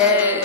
Yes.